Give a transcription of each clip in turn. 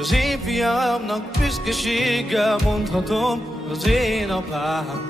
az évfiamnak büszkeséggel mondhatom, az én apám,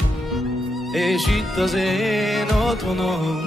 és itt az én otthonom.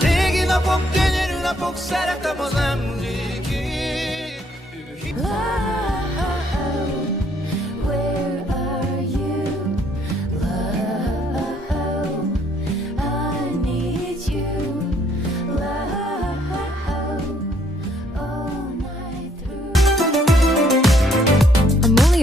Régi napok, gyönyörű napok, szeretem az emlékét.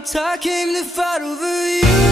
I came to fight over you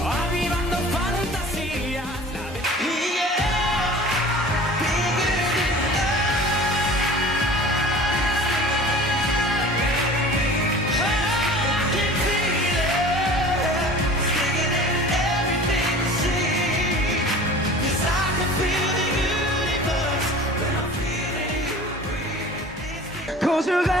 是爱。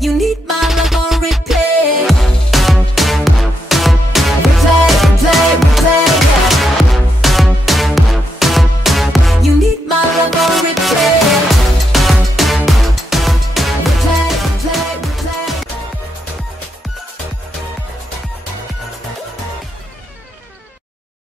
You need